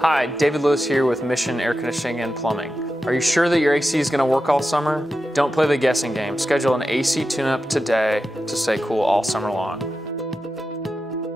Hi, David Lewis here with Mission Air Conditioning and Plumbing. Are you sure that your AC is going to work all summer? Don't play the guessing game. Schedule an AC tune-up today to stay cool all summer long.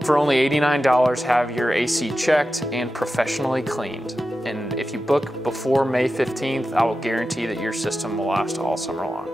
For only $89, have your AC checked and professionally cleaned. And if you book before May 15th, I will guarantee that your system will last all summer long.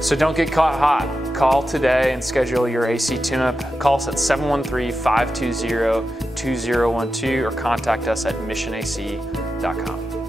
So don't get caught hot. Call today and schedule your AC tune-up. Call us at 713-520-2012 or contact us at missionac.com.